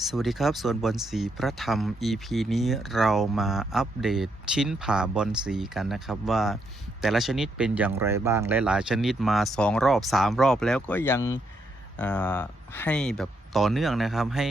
สวัสดีครับส่วนบอลสีพระธรรม EP นี้เรามาอัปเดตชิ้นผ่าบอลสีกันนะครับว่าแต่ละชนิดเป็นอย่างไรบ้างหลาย ๆ ชนิดมา 2 รอบ 3 รอบแล้วก็ยังให้แบบต่อเนื่องนะครับให้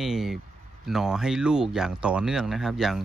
หน่อให้ลูกอย่างต่อเนื่องนะครับ อย่าง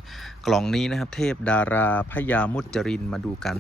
กล่องนี้นะครับ เทพดาราพญามุจรินมาดูกัน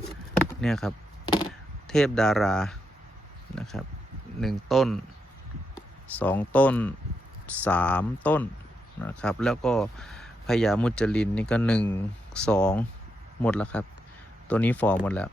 เนี่ยครับ เทพดารานะครับหนึ่งต้นสองต้นสามต้น นะครับ แล้วก็พญามุจลินนี่ก็หนึ่งสองหมดแล้วครับ ตัวนี้ฟอร์หมดแล้ว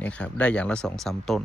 นี่ครับได้อย่างละสองสามต้น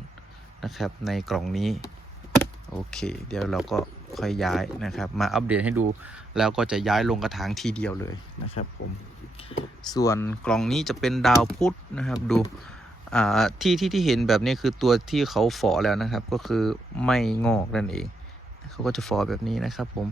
นะครับ ในกล่องนี้ โอเค เดี๋ยวเราก็ค่อยย้ายนะครับ มาอัปเดตให้ดูแล้วก็จะย้ายลงกระถางทีเดียวเลยนะครับผมส่วนกล่องนี้จะเป็นดาวพุธนะครับดูที่ที่ที่เห็นแบบนี้คือตัวที่เขาฝอแล้วนะครับ ก็คือไม่งอกนั่นเอง เขาก็จะฟอแบบนี้นะครับผม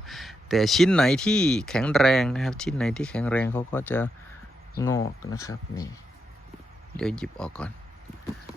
แต่ชิ้นไหนที่แข็งแรงนะครับ ชิ้นไหนที่แข็งแรงเขาก็จะงอกนะครับนี่เดี๋ยวหยิบออกก่อน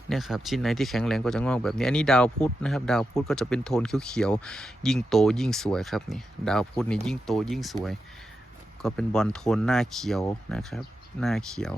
เนี่ยครับชิ้นไหนที่แข็งแรงก็จะงอกแบบนี้ อันนี้ดาวพุธนะครับ ดาวพุธก็จะเป็นโทนเขียวๆยิ่งโตยิ่งสวยครับนี่ดาวพุธนี่ยิ่งโตยิ่งสวย ก็เป็นบอลโทนหน้าเขียวนะครับ หน้าเขียว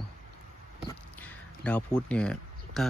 ดาวพุธเนี่ยถ้า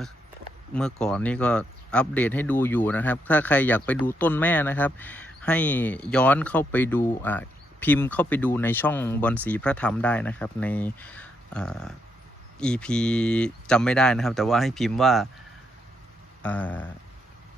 เมื่อก่อนนี่ก็อัปเดตให้ดูอยู่นะครับ ถ้าใครอยากไปดูต้นแม่นะครับ ให้ย้อนเข้าไปดูอ่าพิมพ์เข้าไปดูในช่องบอลสีพระธรรมได้นะครับใน EP จำไม่ได้นะครับ แต่ว่าให้พิมพ์ว่า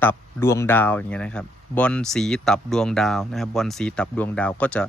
ตับดวงดาวอย่างเงี้ยนะครับบอลสีตับดวงดาวนะครับบอลสีตับดวงดาวก็จะ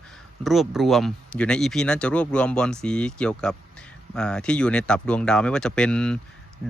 รวบรวมอยู่ใน EP นั้นจะรวบรวมบอลสีเกี่ยวกับที่อยู่ในตับดวงดาวไม่ว่าจะเป็น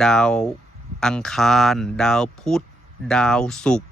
ดาวอังคาร ดาวพุธดาวศุกร์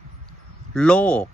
โลก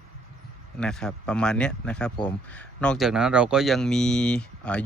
นะครับ ประมาณเนี้ยนะครับผมนอกจากนั้นเราก็ยังมี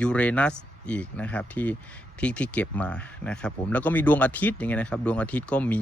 ยูเรนัสอีกนะครับที่ที่ที่เก็บมานะครับผมแล้วก็มีดวงอาทิตย์อย่างเงี้ยนะครับ ดวงอาทิตย์ก็มี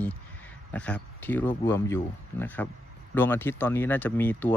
นะครับที่รวบรวมอยู่นะครับ ดวงอาทิตย์ตอนนี้น่าจะมีตัว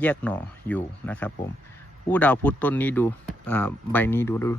แยกหน่ออยู่นะครับผมผู้ดาวพุธต้นนี้ดูใบนี้ดูดู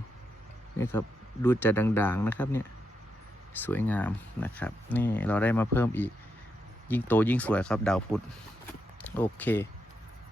นี่ครับดูจะด่างๆนะครับเนี่ยสวยงามนะครับ นี่เราได้มาเพิ่มอีกยิ่งโตยิ่งสวยครับดาวพุธโอเค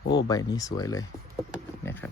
โอ้ใบนี้สวยเลยนะครับ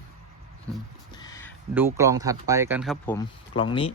ดูกล่องถัดไปกันครับผมกล่องนี้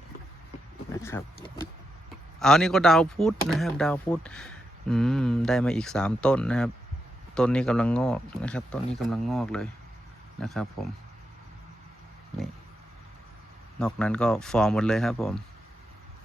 นะครับ เอานี่ก็ดาวพุธนะครับ ดาวพุธอืมได้มาอีกสามต้นนะครับ ต้นนี้กำลังงอกนะครับ ต้นนี้กำลังงอกเลยนะครับผมนี่นอกนั้นก็ฟอร์มหมดเลยครับผม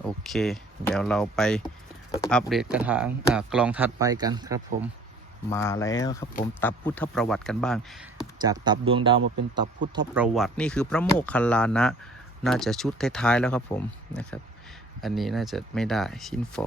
โอเค เดี๋ยวเราไปอัปเดตกระถางอ่ากล่องถัดไปกันครับผม มาแล้วครับผมตับพุทธประวัติกันบ้าง จากตับดวงดาวมาเป็นตับพุทธประวัตินี่คือพระโมคคัลลานะ น่าจะชุดท้ายๆแล้วครับผมนะครับ อันนี้น่าจะไม่ได้ชิ้นฟอ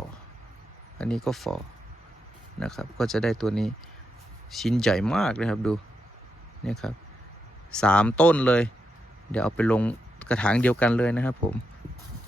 อันนี้ก็ฟอนะครับ ก็จะได้ตัวนี้ชิ้นใหญ่มากเลยครับดูนี่ครับสามต้นเลย เดี๋ยวเอาไปลงกระถางเดียวกันเลยนะครับผม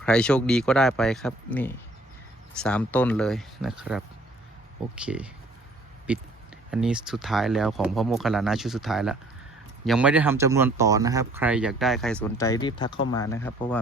ใครโชคดีก็ได้ไปครับนี่สามต้นเลยนะครับ โอเค อันนี้สุดท้ายแล้วของพระโมคคัลลานะชุดสุดท้ายแล้วยังไม่ได้ทำจำนวนต่อนะครับ ใครอยากได้ใครสนใจรีบทักเข้ามานะครับ เพราะว่า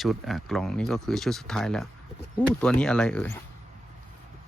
ชุดอะกล่องนี้ก็คือชุดสุดท้ายแล้วอู้ตัวนี้อะไรเอ่ย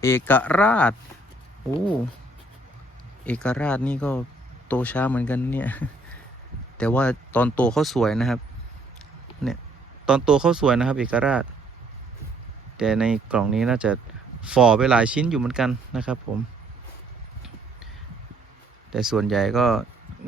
เอกราชโอ้เอกราชนี่ก็โตช้าเหมือนกันเนี่ย แต่ว่าตอนโตเขาสวยนะครับ เนี่ยตอนโตเขาสวยนะครับ เอกราช แต่ในกล่องนี้น่าจะฝ่อไปหลายชิ้นอยู่เหมือนกันนะครับ ผม แต่ส่วนใหญ่ก็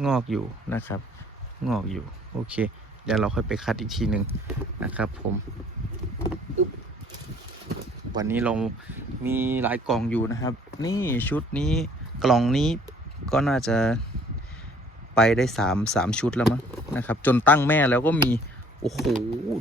งอกอยู่นะครับ งอกอยู่ โอเค เดี๋ยวเราค่อยไปคัดอีกทีหนึ่งนะครับผม วันนี้เรามีหลายกล่องอยู่นะครับ นี่ชุดนี้กล่องนี้ก็น่าจะไปได้สามสามชุดแล้วมั้งนะครับ จนตั้งแม่แล้วก็มี โอ้โห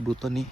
ดูตัวนี้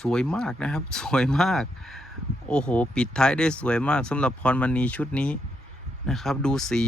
สวยมากนะครับ สวยมาก โอ้โห ปิดท้ายได้สวยมากสำหรับพรมณีชุดนี้นะครับ ดูสี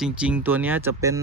จริง ๆ ตัวนี้จะเป็น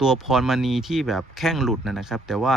ตัวพรมณีที่แบบแข้งหลุดนะนะครับ แต่ว่า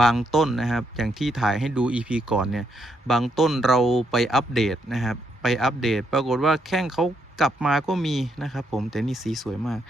บางต้นนะครับอย่างที่ถ่ายให้ดู EP ก่อนเนี่ย บางต้นเราไปอัปเดตนะครับ ไปอัปเดต ปรากฏว่าแข้งเขากลับมาก็มีนะครับ ผมแต่นี่สีสวยมาก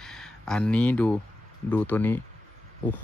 อันนี้ดูดูตัวนี้ โอ้โห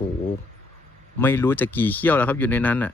ไม่รู้จะกี่เขี้ยวแล้วครับอยู่ในนั้นอะ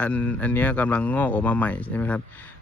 อันอันนี้กำลังงอกออกมาใหม่ใช่ไหมครับ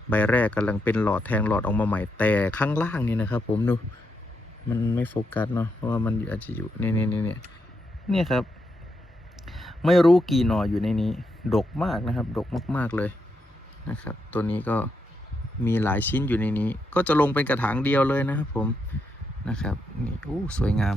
ใบแรกกำลังเป็นหลอดแทงหลอดออกมาใหม่แต่ข้างล่างนี่นะครับ ผมดู มันไม่โฟกัสเนาะเพราะว่ามันอาจจะอยู่นี่นี่นี่เนี่ยเนี่ยครับ ไม่รู้กี่หน่ออยู่ในนี้ ดกมากนะครับ ดกมากๆเลยนะครับ ตัวนี้ก็มีหลายชิ้นอยู่ในนี้ ก็จะลงเป็นกระถางเดียวเลยนะครับผมนะครับนี่โอ้สวยงาม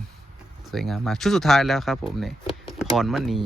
สวยงามมากชุดสุดท้ายแล้วครับ ผมเนี่ยพรมณี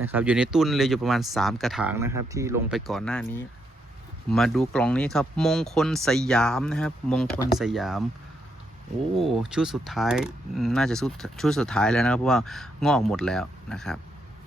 นะครับ อยู่ในตุ้นเลยอยู่ประมาณ 3 กระถางนะครับ ที่ลงไปก่อนหน้านี้ มาดูกล่องนี้ครับ มงคลสยามนะครับ มงคลสยาม โอ้ชุดสุดท้ายน่าจะชุดชุดสุดท้ายแล้วนะครับเพราะว่างอกหมดแล้วนะครับ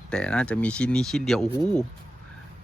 แต่น่าจะมีชิ้นนี้ชิ้นเดียวโอ้โห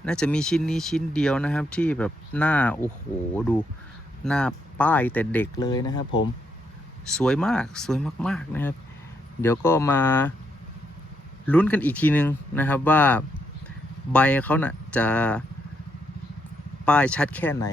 น่าจะมีชิ้นนี้ชิ้นเดียวนะครับ ที่แบบหน้าโอ้โหดูหน้าป้ายแต่เด็กเลยนะครับ ผมสวยมากสวยมากๆนะครับ เดี๋ยวก็มาลุ้นกันอีกทีนึงนะครับว่าใบเขาน่ะจะป้ายชัดแค่ไหน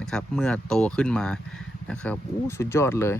นะครับ เมื่อโตขึ้นมา นะครับอู้สุดยอดเลย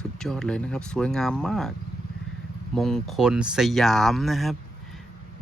สุดยอดเลยนะครับ สวยงามมาก มงคลสยามนะครับ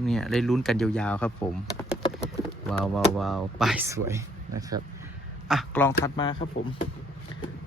เนี่ยได้ลุ้นกันยาวๆครับผมว้าวว้าวว้าวป้ายสวยนะครับอะกล่องถัดมาครับผม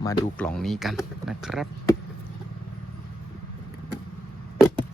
มาดูกล่องนี้กันนะครับ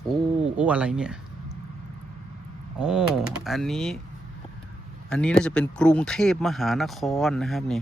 โอ้โอ้อะไรเนี่ยโอ้อันนี้ อันนี้น่าจะเป็นกรุงเทพมหานครนะครับนี่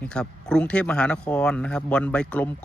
นี่ครับกรุงเทพมหานครนะครับบอลใบ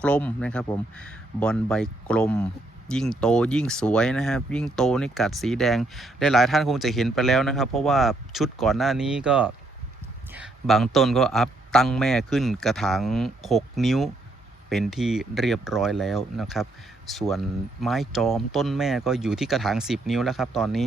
กลมๆนะครับผมบอลใบกลม ยิ่งโตยิ่งสวยนะครับ ยิ่งโตนี่กัดสีแดงได้หลายท่านคงจะเห็นไปแล้วนะครับ เพราะว่าชุดก่อนหน้านี้ก็ บางต้นก็อัพตั้งแม่ขึ้นกระถาง 6 นิ้วเป็นที่เรียบร้อยแล้วนะครับ ส่วนไม้จอมต้นแม่ก็อยู่ที่กระถาง 10 นิ้วแล้วครับ ตอนนี้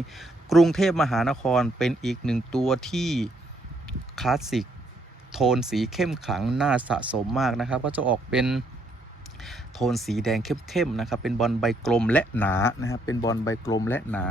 กรุงเทพมหานครเป็นอีกหนึ่งตัวที่คลาสสิก โทนสีเข้มขลังน่าสะสมมากนะครับ ก็จะออกเป็นโทนสีแดงเข้มๆนะครับ เป็นบอลใบกลมและหนานะครับ เป็นบอลใบกลมและหนา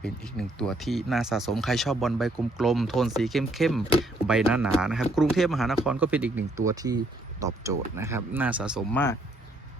เป็นอีกหนึ่งตัวที่น่าสะสมใครชอบบอลใบกลมๆโทนสีเข้มๆใบหนาๆนะครับ กรุงเทพมหานครก็เป็นอีกหนึ่งตัวที่ตอบโจทย์นะครับ น่าสะสมมาก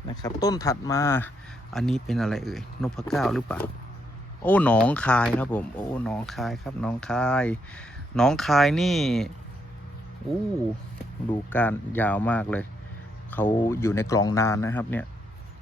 นะครับ ต้นถัดมาอันนี้เป็นอะไรเอ่ยนพเก้าหรือเปล่าโอ้หนองคายครับผม โอ้หนองคายครับหนองคายหนองคายนี่ อู้ดูการยาวมากเลย เขาอยู่ในกล่องนานนะครับ เนี่ย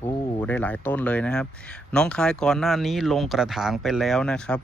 โอ้ได้หลายต้นเลยนะครับ น้องคายก่อนหน้านี้ลงกระถางไปแล้วนะครับ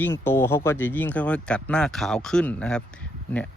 ยิ่งโตเขาก็จะยิ่งค่อยๆ กัดหน้าขาวขึ้นนะครับ เนี่ย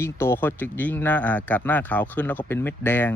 ยิ่งโตเขาจะยิ่งหน้าอากัดหน้าขาวขึ้น แล้วก็เป็นเม็ดแดง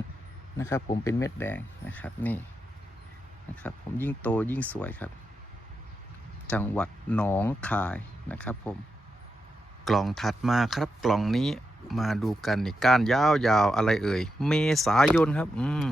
นะครับ ผมเป็นเม็ดแดงนะครับนี่นะครับ ผมยิ่งโตยิ่งสวยครับ จังหวัดหนองคายนะครับ ผมกล่องถัดมาครับกล่องนี้ มาดูกันนี่ก้านยาวๆอะไรเอ่ย เมษายนครับ อืม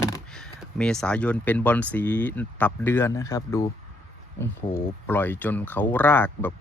เมษายนเป็นบอลสีตับเดือนนะครับ ดู โอ้โห ปล่อยจนเขารากแบบ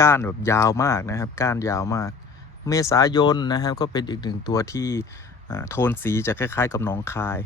ก้านแบบยาวมากนะครับ ก้านยาวมาก เมษายนนะครับ ก็เป็นอีกหนึ่งตัวที่โทนสีจะคล้าย ๆ กับหนองคาย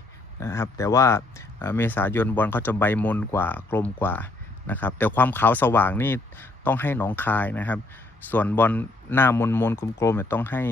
นะครับ แต่ว่าเมษายนบอลเขาจะใบมนกว่ากลมกว่านะครับ แต่ความขาวสว่างนี่ต้องให้หนองคายนะครับ ส่วนบอลหน้ามนมนๆกลมๆเนี่ยต้องให้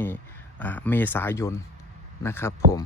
เมษายนนะครับผม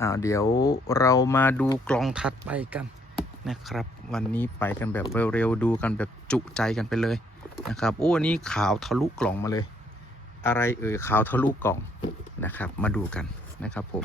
อ่าเดี๋ยวเรามาดูกลองถัดไปกันนะครับ วันนี้ไปกันแบบเร็วๆดูกันแบบจุใจกันไปเลยนะครับโอ้อันนี้ขาวทะลุกล่องมาเลย อะไรเอ่ยขาวทะลุกล่องนะครับ มาดูกันนะครับผม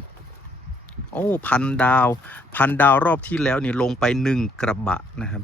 โอ้พันดาวพันดาวรอบที่แล้วนี่ลงไปหนึ่งกระบะนะครับ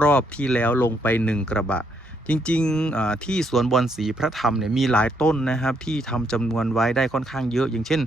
รอบที่แล้วลงไปหนึ่งกระบะ จริงๆที่สวนบอนสีพระธรรมเนี่ยมีหลายต้นนะครับที่ทำจำนวนไว้ได้ค่อนข้างเยอะ อย่างเช่น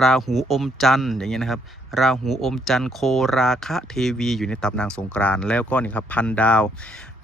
ราหูอมจันทร์อย่างเงี้ยนะครับ ราหูอมจันทร์โคราคะเทวีอยู่ในตับนางสงกรานแล้วก็นี่ครับพันดาว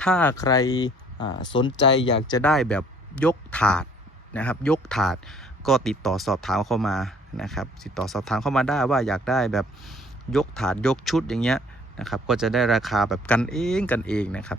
ถ้าใครสนใจอยากจะได้แบบยกถาดนะครับยกถาดก็ติดต่อสอบถามเข้ามานะครับติดต่อสอบถามเข้ามาได้ว่าอยากได้แบบยกถาดยกชุดอย่างเงี้ยนะครับก็จะได้ราคาแบบกันเองกันเองนะครับ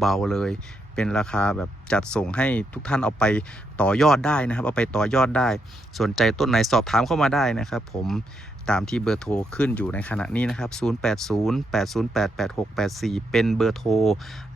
เบาๆเลย เป็นราคาแบบจัดส่งให้ทุกท่านเอาไปต่อยอดได้นะครับ เอาไปต่อยอดได้ สนใจต้นไหนสอบถามเข้ามาได้นะครับ ผมตามที่เบอร์โทรขึ้นอยู่ในขณะนี้นะครับ 0808088684 เป็นเบอร์โทร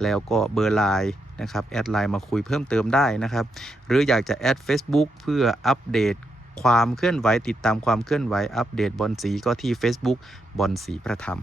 แล้วก็เบอร์ไลน์นะครับ แอดไลน์มาคุยเพิ่มเติมได้นะครับ หรืออยากจะแอด Facebook เพื่ออัปเดตความเคลื่อนไหวติดตามความเคลื่อนไหวอัปเดตบอลสีก็ที่ Facebook บอลสีประธรรม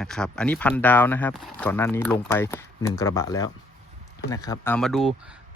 นะครับ อันนี้พันดาวนะครับ ก่อนหน้านี้ลงไป 1 กระบะแล้ว นะครับเอามาดู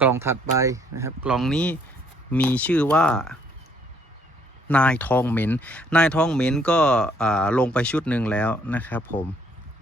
กล่องถัดไปนะครับ กล่องนี้มีชื่อว่านายทองเหม็น นายทองเหม็นก็ลงไปชุดหนึ่งแล้วนะครับ ผม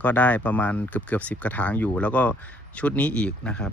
ก็ได้ประมาณเกือบเกือบสิบกระถางอยู่ แล้วก็ชุดนี้อีกนะครับ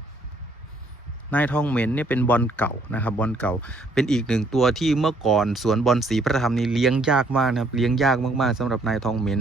นายทองเหม็นเนี่ยเป็นบอลเก่านะครับบอลเก่า เป็นอีกหนึ่งตัวที่เมื่อก่อนสวนบอลสีพระธรรมนี่เลี้ยงยากมากนะครับ เลี้ยงยากมากๆสำหรับนายทองเหม็น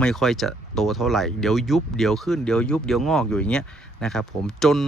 ไม่ค่อยจะโตเท่าไหร่ เดี๋ยวยุบ เดี๋ยวขึ้น เดี๋ยวยุบ เดี๋ยวงอกอยู่อย่างเงี้ย นะครับผมจน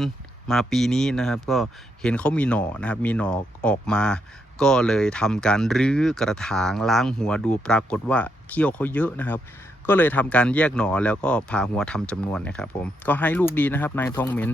มาปีนี้นะครับก็เห็นเขามีหน่อนะครับมีหน่อออกมา ก็เลยทำการรื้อกระถางล้างหัวดูปรากฏว่าเขี้ยวเขาเยอะนะครับ ก็เลยทำการแยกหน่อแล้วก็ผ่าหัวทำจำนวนนะครับผมก็ให้ลูกดีนะครับนายทองเหม็น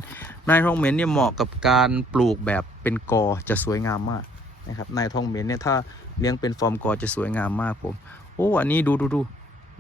นายทองเหม็นเนี่ยเหมาะกับการปลูกแบบเป็นกอจะสวยงามมากนะครับนายทองเหม็นเนี่ยถ้าเลี้ยงเป็นฟอร์มกอจะสวยงามมากผมโอ้อันนี้ดูดูดู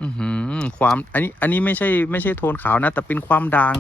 อือหือความอันนี้อันนี้ไม่ใช่ไม่ใช่โทนขาวนะ แต่เป็นความด่าง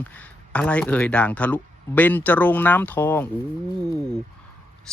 อะไรเอ่ยด่างทะลุเบญจรงน้ำทองอู้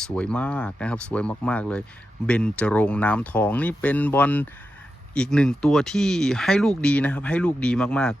สวยมากนะครับ สวยมากๆเลยเบญจรงน้ำทองนี่เป็นบอลอีกหนึ่งตัวที่ให้ลูกดีนะครับ ให้ลูกดีมาก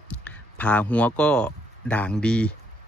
ๆ ผ่าหัวก็ด่างดี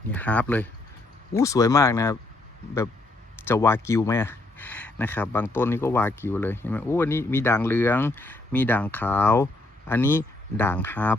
เนี่ยฮาร์ปเลยอู้สวยมากนะครับ แบบจะวากิวไหมนะครับ บางต้นนี้ก็วากิวเลยเห็นไหมอู้อันนี้มีด่างเหลือง มีด่างขาว อันนี้ด่างฮาร์ป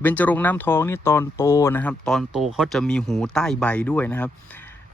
เบญจรงน้ำทองนี่ตอนโตนะครับ ตอนโตเขาจะมีหูใต้ใบด้วยนะครับ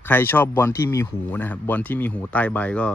ใครชอบบอลที่มีหูนะครับบอลที่มีหูใต้ใบก็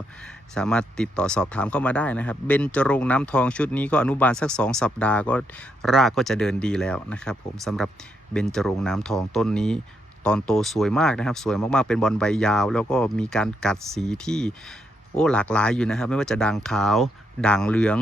สามารถติดต่อสอบถามเข้ามาได้นะครับ เบญจรงน้ำทองชุดนี้ก็อนุบาลสัก 2 สัปดาห์ก็รากก็จะเดินดีแล้วนะครับ ผมสำหรับเบญจรงน้ำทองต้นนี้ตอนโตสวยมากนะครับ สวยมากๆเป็นบอลใบยาว แล้วก็มีการกัดสีที่โอ้หลากหลายอยู่นะครับ ไม่ว่าจะด่างขาวด่างเหลือง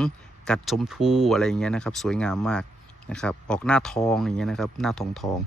กัดชมพูอะไรอย่างเงี้ยนะครับ สวยงามมาก นะครับ ออกหน้าทองอย่างเงี้ยนะครับ หน้าทองทอง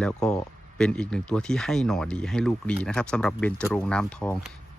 แล้วก็เป็นอีกหนึ่งตัวที่ให้หน่อดีให้ลูกดีนะครับสำหรับเบญจรงน้ำทอง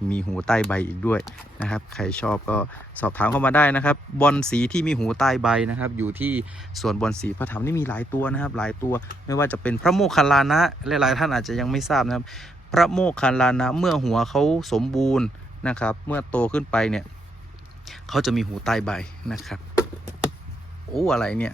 มีหูใต้ใบอีกด้วยนะครับ ใครชอบก็สอบถามเข้ามาได้นะครับ บอลสีที่มีหูใต้ใบนะครับ อยู่ที่สวนบอลสีพระธรรมนี่มีหลายตัวนะครับ หลายตัวไม่ว่าจะเป็นพระโมคคัลลานะหลายๆท่านอาจจะยังไม่ทราบนะครับ พระโมคคัลลานะเมื่อหัวเขาสมบูรณ์นะครับ เมื่อโตขึ้นไปเนี่ยเขาจะมีหูใต้ใบนะครับโอ้อะไรเนี่ย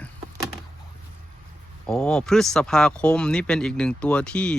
อ้พฤษภาคมนี่เป็นอีกหนึ่งตัวที่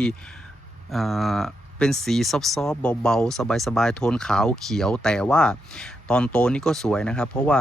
เป็นสีซอฟๆเบาๆ สบายๆ โทนขาวเขียวแต่ว่าตอนโตนี่ก็สวยนะครับ เพราะว่า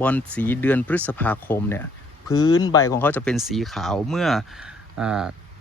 บอลสีเดือนพฤษภาคมเนี่ยพื้นใบของเขาจะเป็นสีขาวเมื่ออ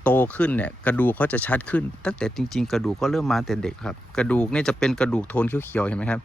โตขึ้นเนี่ยกระดูกเขาจะชัดขึ้น ตั้งแต่จริง ๆ กระดูกก็เริ่มมาแต่เด็กครับ กระดูกเนี่ยจะเป็นกระดูกโทนเขียวๆเห็นไหมครับ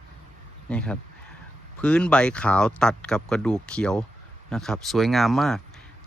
นี่ครับ พื้นใบขาวตัดกับกระดูกเขียวนะครับ สวยงามมาก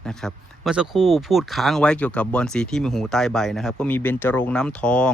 นะครับ เมื่อสักครู่พูดค้างไว้เกี่ยวกับบอลสีที่มีหูใต้ใบนะครับ ก็มีเบญจรงน้ำทอง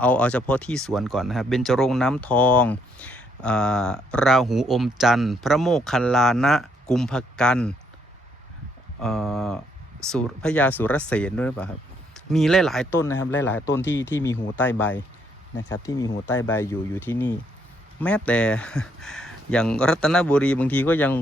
เอาเอาเฉพาะที่สวนก่อนนะครับเบญจรงน้ำทองอาราหูอมจันทร์ พระโมคคัลลานะกุมภกันสุพญาสุรเสนด้วยหรือเปล่าครับมีหลาย ๆ ต้นนะครับหลาย ๆ ต้นที่ที่มีหูใต้ใบนะครับ ที่มีหูใต้ใบอยู่อยู่ที่นี่ แม้แต่อย่างรัตนบุรีบางทีก็ยัง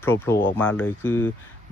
โผล่ๆออกมาเลยคือ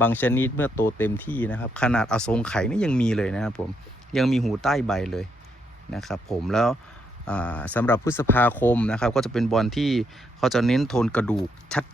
บางชนิดเมื่อโตเต็มที่นะครับ ขนาดอสงไข่นี่ยังมีเลยนะครับผมยังมีหูใต้ใบเลยนะครับผมแล้วอ่าสำหรับพฤษภาคมนะครับก็จะเป็นบอลที่เขาจะเน้นโทนกระดูก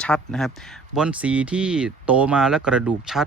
ชัดๆนะครับบอลสีที่โตมาแล้วกระดูกชัด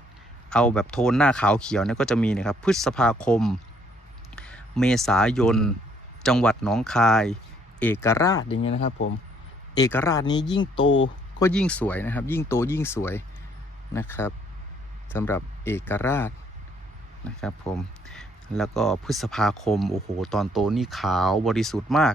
เอาแบบโทนหน้าขาวเขียวเนี่ยก็จะมีนะครับพฤษภาคม เมษายน จังหวัดหนองคาย เอกราชอย่างเงี้ยนะครับผมเอกราชนี้ยิ่งโตก็ยิ่งสวยนะครับ ยิ่งโตยิ่งสวยนะครับ สำหรับเอกราชนะครับผมแล้วก็พฤษภาคม โอ้โห ตอนโตนี่ขาวบริสุทธิ์มาก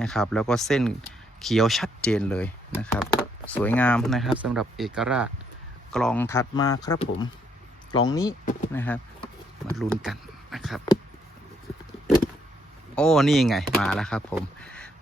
นะครับ แล้วก็เส้นเขียวชัดเจนเลยนะครับ สวยงามนะครับสำหรับเอกราชกลองถัดมาครับผมกลองนี้นะครับ มาลุ้นกันนะครับ โอ้นี่ไงมาแล้วครับผม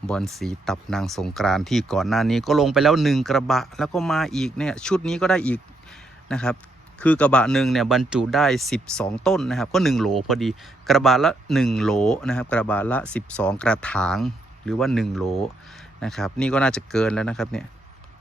บอลสีตับนางสงกรานที่ก่อนหน้านี้ก็ลงไปแล้วหนึ่งกระบะ แล้วก็มาอีกเนี่ยชุดนี้ก็ได้อีกนะครับ คือกระบะหนึ่งเนี่ยบรรจุได้ 12 ต้นนะครับ ก็ 1 โหลพอดี กระบะละ 1 โหลนะครับ กระบะละ 12 กระถางหรือว่า 1 โหลนะครับ นี่ก็น่าจะเกินแล้วนะครับเนี่ย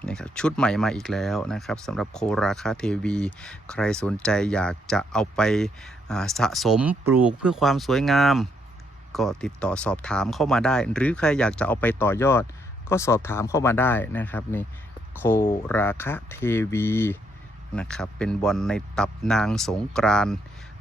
นี่ครับชุดใหม่มาอีกแล้วนะครับสำหรับโคราคาเทวี ใครสนใจอยากจะเอาไปาสะสมปลูกเพื่อความสวยงาม ก็ติดต่อสอบถามเข้ามาได้ หรือใครอยากจะเอาไปต่อยอด ก็สอบถามเข้ามาได้นะครับนี่โคราคะเทวี นะครับ เป็นบอลในตับนางสงกราน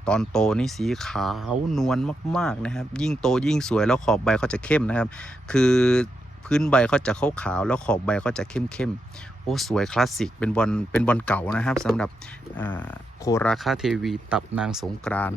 ตอนโตนี่สีขาวนวลมาก ๆ นะครับ ยิ่งโตยิ่งสวยแล้วขอบใบเขาจะเข้มนะครับ คือพื้นใบเขาจะขาวๆแล้วขอบใบเขาจะเข้มๆโอ้สวยคลาสสิกเป็นบอลเป็นบอลเก่านะครับสำหรับโคราคาเทวีตับนางสงกราน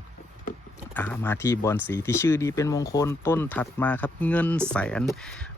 อามาที่บอลสีที่ชื่อดีเป็นมงคลต้นถัดมาครับเงินแสน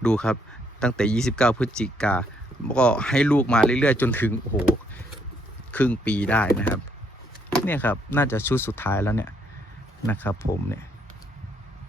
ดูครับตั้งแต่ 29 พฤศจิกาก็ให้ลูกมาเรื่อยๆ จนถึงโอ้โห ครึ่งปีได้นะครับ เนี่ยครับน่าจะชุดสุดท้ายแล้วเนี่ยนะครับผมเนี่ย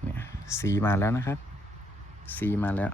เนี่ยสีมาแล้วนะครับ สีมาแล้ว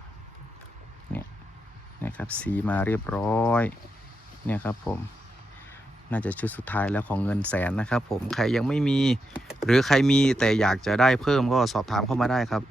เนี่ยนะครับสีมาเรียบร้อยเนี่ยครับผมน่าจะชุดสุดท้ายแล้วของเงินแสนนะครับผมใครยังไม่มี หรือใครมีแต่อยากจะได้เพิ่มก็สอบถามเข้ามาได้ครับ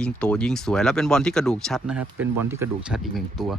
ยิ่งโตยิ่งสวยแล้วเป็นบอลที่กระดูกชัดนะครับ เป็นบอลที่กระดูกชัดอีกหนึ่งตัว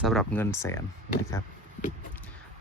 สำหรับเงินแสนนะครับ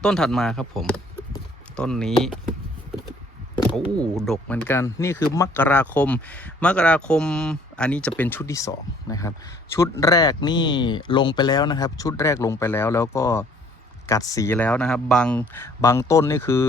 ต้นถัดมาครับผม ต้นนี้โอ้ดกเหมือนกัน นี่คือมกราคม มกราคม อันนี้จะเป็นชุดที่สองนะครับ ชุดแรกนี่ลงไปแล้วนะครับ ชุดแรกลงไปแล้วแล้วก็กัดสีแล้วนะครับ บางบางต้นนี่คือ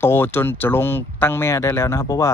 โตจนจะลงตั้งแม่ได้แล้วนะครับ เพราะว่า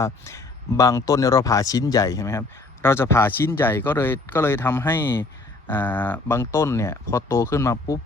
บางต้นเนี่ยเราผ่าชิ้นใหญ่ใช่ไหมครับ เราจะผ่าชิ้นใหญ่ก็เลยก็เลยทำให้อ่าบางต้นเนี่ยพอโตขึ้นมาปุ๊บ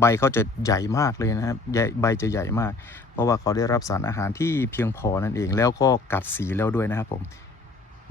ใบเขาจะใหญ่มากเลยนะครับใหญ่ใบจะใหญ่มาก เพราะว่าเขาได้รับสารอาหารที่เพียงพอนั่นเอง แล้วก็กัดสีแล้วด้วยนะครับผม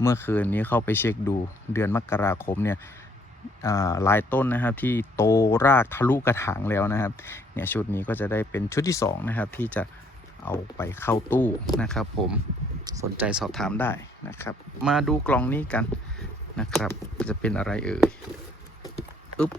เมื่อคืนนี้เข้าไปเช็คดูเดือนมกราคมเนี่ยหลายต้นนะครับที่โตรากทะลุกระถางแล้วนะครับเนี่ยชุดนี้ก็จะได้เป็นชุดที่สองนะครับที่จะเอาไปเข้าตู้นะครับ ผมสนใจสอบถามได้นะครับ มาดูกล่องนี้กันนะครับ จะเป็นอะไรเอ่ยอึ๊บ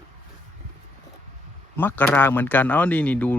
มกราเหมือนกัน เอานี่นี่ดู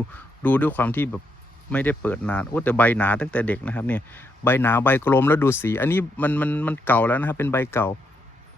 ดูด้วยความที่แบบไม่ได้เปิดนาน โอ้แต่ใบหนาตั้งแต่เด็กนะครับเนี่ยใบหนาใบกลมแล้วดูสี อันนี้มันมันมันเก่าแล้วนะครับเป็นใบเก่า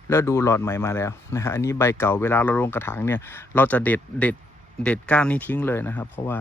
แล้วดูหลอดใหม่มาแล้วนะฮะอันนี้ใบเก่าเวลาเราลงกระถางเนี่ย เราจะเด็ดเด็ดเด็ดก้านนี้ทิ้งเลยนะครับ เพราะว่า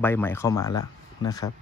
ใบใหม่เข้ามาแล้วนะครับ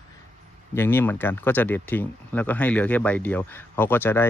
อย่างนี้เหมือนกันก็จะเด็ดทิ้ง แล้วก็ให้เหลือแค่ใบเดียวเขาก็จะได้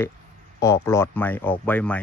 ออกหลอดใหม่ออกใบใหม่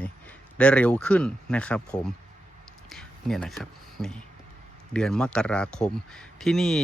ได้เร็วขึ้นนะครับ ผม เนี่ยนะครับนี่ เดือนมกราคม ที่นี่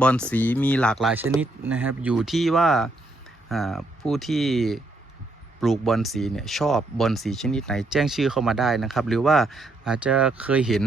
บอลสีมีหลากหลายชนิดนะครับ อยู่ที่ว่าผู้ที่ปลูกบอลสีเนี่ยชอบบอลสีชนิดไหนแจ้งชื่อเข้ามาได้นะครับ หรือว่าอาจจะเคยเห็น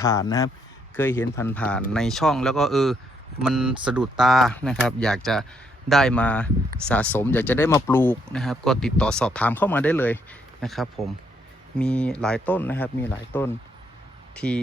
ผ่านๆนะครับ เคยเห็นผ่านๆในช่องแล้วก็เออมันสะดุดตานะครับ อยากจะได้มาสะสม อยากจะได้มาปลูกนะครับ ก็ติดต่อสอบถามเข้ามาได้เลยนะครับ ผมมีหลายต้นนะครับ มีหลายต้นที่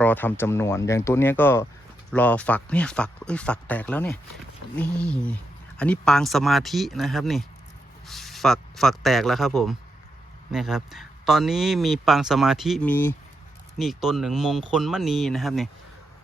รอทำจำนวน อย่างตัวเนี้ยก็รอฝักเนี่ยฝักเอ้ยฝักแตกแล้วเนี่ยนี่อันนี้ปางสมาธินะครับนี่ฝักฝักแตกแล้วครับผมเนี่ยครับ ตอนนี้มีปางสมาธิมีนี่อีกต้นหนึ่งมงคลมณีนะครับเนี่ย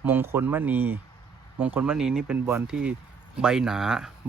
มงคลมณีมงคลมณีนี่เป็นบอลที่ใบหนา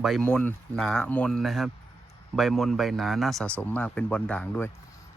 ใบมนหนามนนะครับ ใบมนใบหนาน่าสะสมมากเป็นบอลด่างด้วย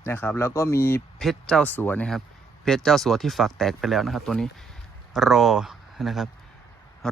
นะครับ แล้วก็มีเพชรเจ้าสัวนะครับ เพชรเจ้าสัวที่ฝักแตกไปแล้วนะครับ ตัวนี้รอนะครับ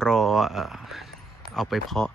รอเอาไปเพาะ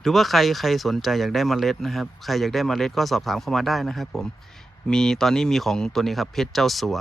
หรือว่าใครใครสนใจอยากได้มเมล็ดนะครับ ใครอยากได้มเมล็ดก็สอบถามเข้ามาได้นะครับ ผมมีตอนนี้มีของตัวนี้ครับเพชรเจ้าสัว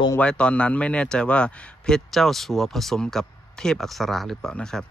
ลงไว้ตอนนั้นไม่แน่ใจว่าเพชรเจ้าสัวผสมกับเทพอักษราหรือเปล่านะครับ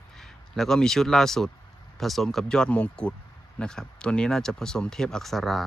แล้วก็มีชุดล่าสุดผสมกับยอดมงกุฎนะครับ ตัวนี้น่าจะผสมเทพอักษรา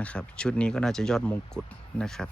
นะครับ ชุดนี้ก็น่าจะยอดมงกุฎนะครับ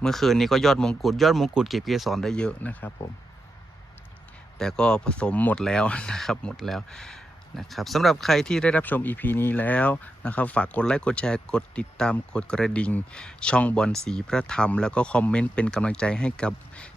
เมื่อคืนนี้ก็ยอดมงกุฎยอดมงกุฎเก็บเกสรได้เยอะนะครับผม แต่ก็ผสมหมดแล้วนะครับหมดแล้วนะครับสำหรับใครที่ได้รับชม EP นี้แล้วนะครับ ฝากกดไลค์ กดแชร์ กดติดตามกดกระดิ่ง ช่องบอลสีพระธรรม แล้วก็คอมเมนต์เป็นกำลังใจให้กับ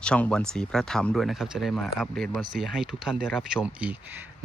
ช่องบอลสีพระธรรมด้วยนะครับ จะได้มาอัปเดตบอลสีให้ทุกท่านได้รับชมอีก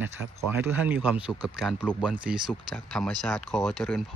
นะครับ ขอให้ทุกท่านมีความสุขกับการปลูกบอลสีสุขจากธรรมชาติขอเจริญพ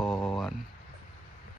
ร